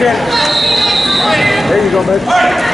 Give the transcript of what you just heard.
There you go, bud.